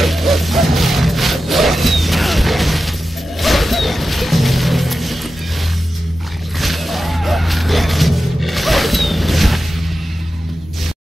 Let's go.